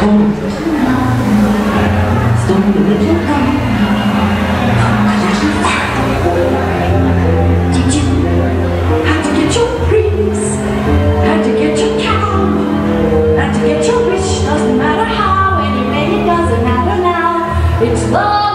How to get your dreams? How to get your cow? How to get your wish? Doesn't matter how, anyway, it doesn't matter now. It's love.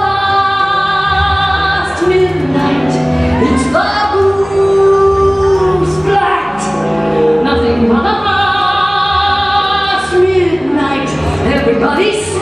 Please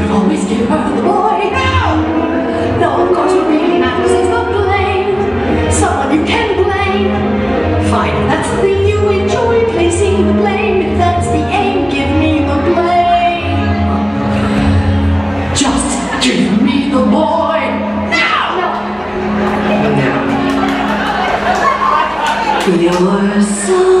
Your soul.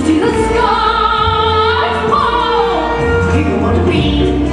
see the sky fall. Do You want to be.